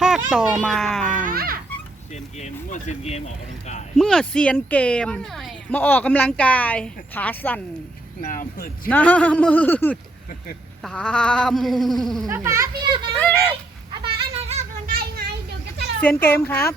ภาคต่อมา เซียนเกมเมื่อเซียนเกมออกกำลังกายเมื่อเซียนเกม เหนื่อยอะมาออกกำลังกาย ขาสั่น หน้ามืดหน้ามืด ตามุมป๊าเปียกอะไรอาบ้าอันนั้นออกกำลังกายยังไง เดี๋ยวจะจะเซียนเกมครับ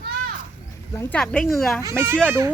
หลังจากได้เหงื่อไม่เชื่อดู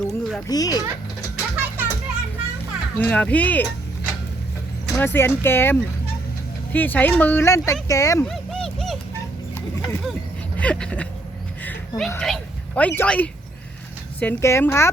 ดูเหงื่อพี่ แล้วค่อยตามด้วยอันบ้างเปล่าเหงื่อพี่ เมื่อเซียนเกมที่ใช้มือเล่นแต่เกม โอ้ยจอยเซียนเกมครับ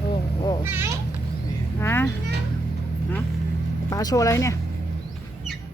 โอ้โหฮะฮะปลาโชว์อะไรเนี่ย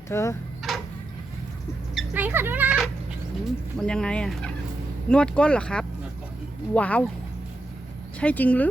เธอ ไหนขอดูหนะอืมมันยังไงอะนวดก้นเหรอครับมาก่อนว้าว ใช่จริงหรือ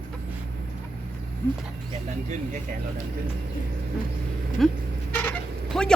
แขนดันขึ้นแค่แขนเราดันขึ้นเฮ้ยย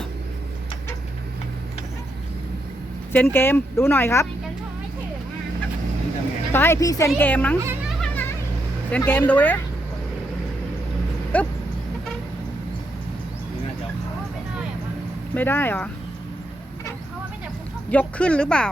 เซียนเกมดูหน่อยครับ ไปพี่เซียนเกมมั้งเซียนเกมดูดิอึ๊บนี่น่าจะเอาขาก่อนไม่ได้เหรอ ยกขึ้นหรือเปล่า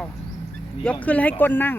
ยกขึ้นแล้วให้ก้นนั่ง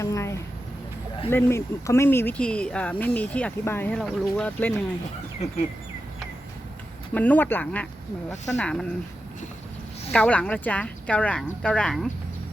ยังไง เล่นม่เขาไม่มีวิธีไม่มีที่อธิบายให้เรารู้ว่าเล่นยังไง มันนวดหลังอะ่ะเหมือนลักษณะมันเกาหลังละจ๊ะเกาหลังเกาหลัง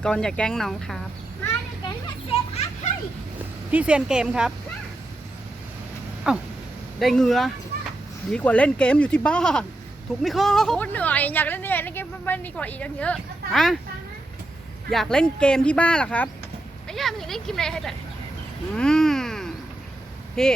ก่อนอย่าแกล้งน้องครับมาเดี๋ยวแกให้เซฟอัพให้พี่เซียนเกมครับเอ้าได้เหงือ ดีกว่าเล่นเกมอยู่ที่บ้านถูกไหมครับโคตรเหนื่อยอยากเล่นเนี่ยเล่นเกมมันดีกว่าอีกเยอะฮะอยากเล่นเกมที่บ้านเหรอครับไอ้ย่ามันถึงเล่นเกมอะไรให้แต่อืมพี่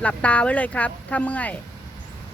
หลับตาไว้เลยครับ ถ้าเมื่อย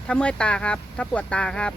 ถ้าเมื่อยตาครับ ถ้าปวดตาครับ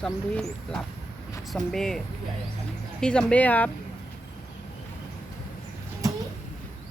ซอมบี้หลับซอมบี้พี่ซอมบี้ครับ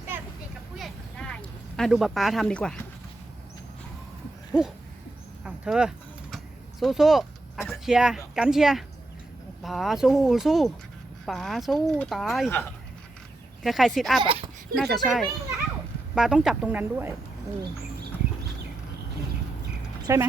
แบบเด็กกับผู้ใหญ่ทำได้อะดูป๊าป๊าทำดีกว่าหูอ้าวเธอ สู้สู้อะเชียร์กันเชียร์ป๋าสู้สู้ป๋าสู้ตายคล้ายๆซิทอัพอะ น่าจะใช่ป๋าต้องจับตรงนั้นด้วยเออ ใช่ไหม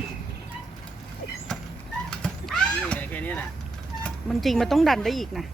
นี่ไงแค่นี้น่ะมันจริงมันต้องดันได้อีกนะ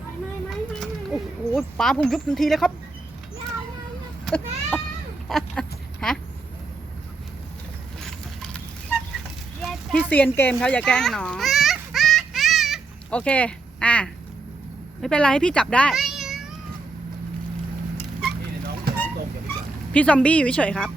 ไม่ไม่ไม่ไม่โอ้โหป๋าผมยุบทันทีเลยครับฮะพี่เซียนเกมเขาอย่าแกล้งน้องโอเค อะ ไม่เป็นไรให้พี่จับได้ นี่น้องเดี๋ยวน้องตรงกันดีกว่าพี่ซอมบี้อยู่เฉยๆครับ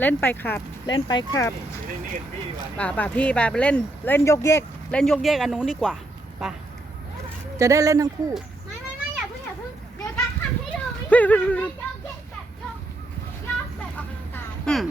เล่นไปครับ เล่นไปครับป่าป่าพี่ป่าไปเล่นเล่นยกเยก เล่นยกเยกอันนู้นดีกว่าป่าจะได้เล่นทั้งคู่ไม่ไม่ไม่อย่าเพิ่งอย่าเพิ่งเดี๋ยวการทำให้ดูวิธีการเล่นยกเยกแบบยกยกแบบออกกำลังกายอืม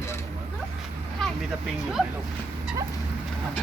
มีสปริงอยู่ไหมลูก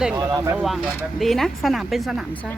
เล่นก็ต้องระวังดีนะ สนามเป็นสนามสร้าง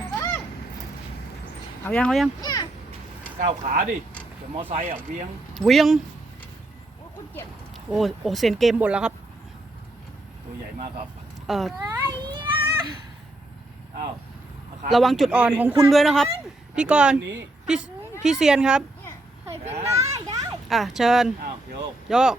เอายังเอายังเนี่ยก้าวขาดิเดี๋ยวมอไซค์อะเวียงเวียง โอ้คุณเจ็บโอ้โอ้เซียนเกมบนแล้วครับ ตัวใหญ่มากครับเอ่อเฮ้ยอะอ้าวเอาขาระวังจุดอ่อนของคุณด้วยนะครับ พี่กรณ์นี้พี่พี่เซียนครับเนี่ยเคยขึ้นได้ได้อะเชิญอ้าวโยกโยก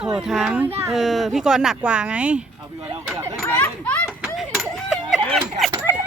โถทั้งเออพี่กรณ์หนักกว่าไงเอาพี่วันเอาขาขึ้นขาขึ้นขาขึ้น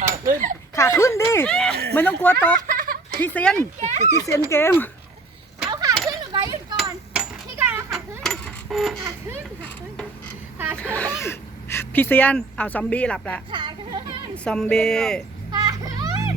ขาขึ้นขาขึ้นดิไม่ต้องกลัวตกพี่เซียนพี่เซียนเกม เอาขาขึ้นหนูไปหยุดก่อนพี่ก่อนเอาขาขึ้น ขาขึ้นขาขึ้นขาขึ้นพี่เซียน เอาซอมบี้หลับละขาขึ้นซอมบี้ขาขึ้น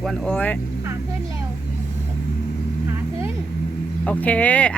กวนโอ้ยขาขึ้นเร็วขาขึ้นโอเค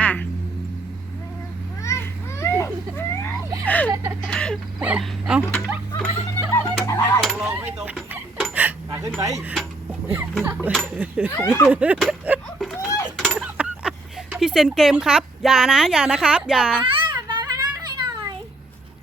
อะ เอาไม่ตรงลงไม่ตรงขาขึ้นไปพี่เซียนเกมครับ อย่านะ อย่านะครับ อย่า อะมาพนั่งให้หน่อย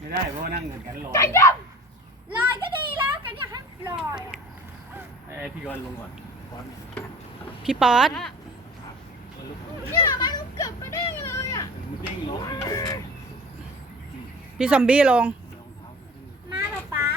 ไม่ได้เพราะว่านั่งเหมือนกันลอยกันดับลอยก็ดีแล้วกันอยากให้ลอยอะให้พี่กรณ์ลงก่อนก่อนพี่ป๊อตก่อนลุกเนี่ยมันเกือบกระเด้งเลยอะมันดิ้งลงพี่ซอมบี้ลง มาเถอะป้า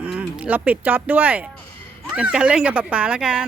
อืมเราปิดจ็อบด้วย กันกันเล่นกับป๊าป๊าแล้วกัน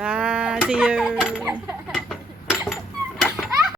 บาย see you